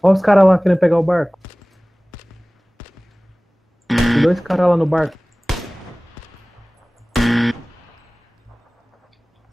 Olha os caras lá querendo pegar o barco. Tem dois caras lá no barco.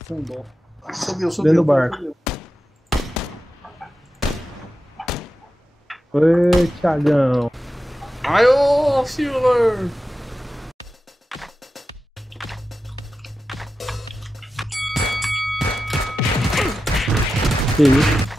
Fundou. Subiu, Dentro subiu. do barco. Oi, Thiagão. Ai, ô, Silver! Que isso?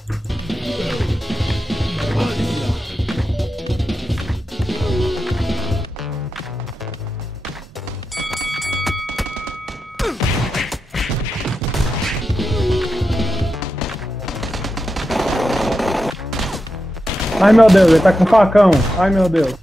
Ai meu Deus, ele tá com facão. Ai meu Deus.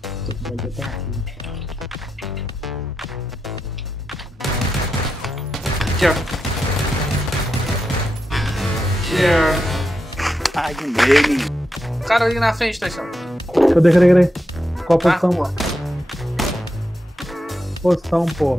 Ó. Yeah. Ai, um meme. O cara ali na frente, Taisão. Cadê, cadê, cadê? Qual a posição? rua. Posição, pô.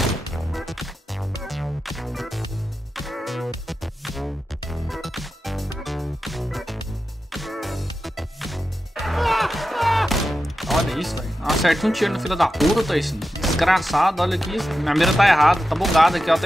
Olha isso, velho. Acerta um tiro no filho da puta, Taisão. Desgraçado, olha aqui. Minha mira tá errada, tá bugada aqui, ó.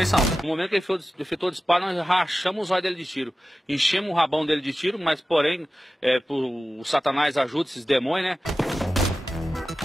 No momento que ele efetuou- o disparo, nós rachamos os olhos dele de tiro. Enchemos o rabão dele de tiro, mas porém, é, por, o Satanás ajuda esses demônios, né?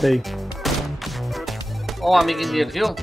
Sei. Ó, o amigo dele, viu?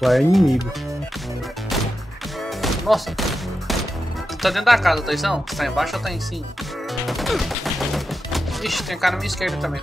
Lá é inimigo. Nossa. Tu tá dentro da casa? Você tá embaixo ou tá em cima? Ixi, tem um cara na minha esquerda também,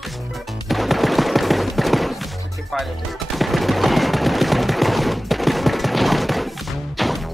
Que pariu, Taisão.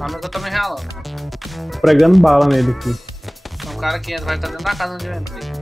A amiga tá me ralando. Pregando bala nele aqui. Tem um cara que entra, vai estar dentro da casa onde eu entrei.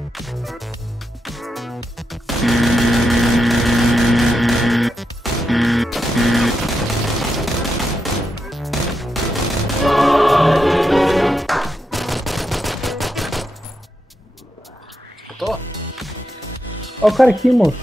Tô? Ó o cara aqui, moço.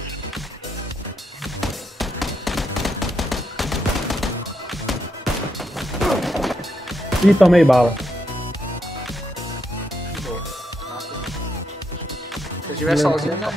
Ih, tomei bala. Se eu estiver sozinho, não.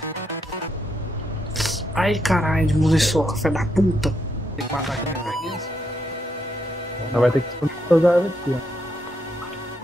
Ai, caralho, de munição, café da puta. Tem que passar aqui na preguiça. Ela vai ter que esconder essas árvores aqui, ó.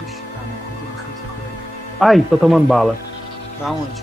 Velho. Ai, tô tomando bala. Da onde?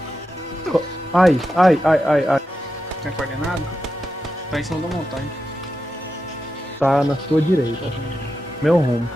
Ai, ai, ai, ai, ai. Tem coordenado? Tá em cima da montanha. Tá na sua direita. Meu rumo.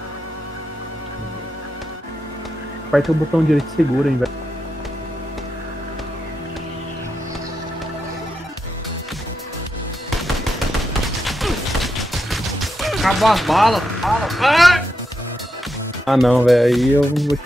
Aperta o botão direito e segura, hein, velho. Acabou as balas. Ai! Ah não, velho. Aí eu vou.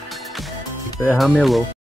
Você ramelou.